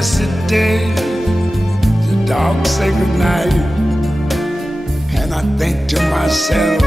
blessed day, the dark sacred night, and I think to myself,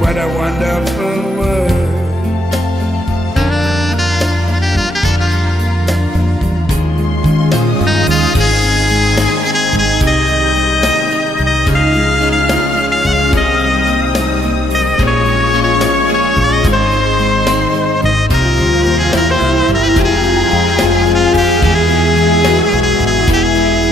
what a wonderful world.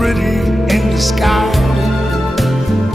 Pretty in the sky,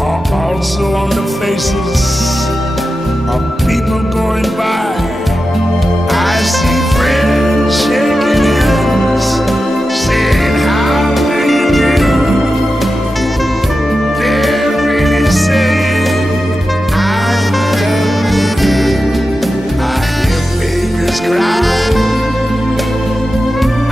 are also on the faces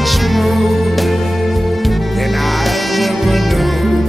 much more than I ever knew.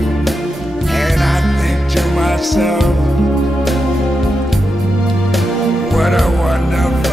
And I think to myself, what a wonderful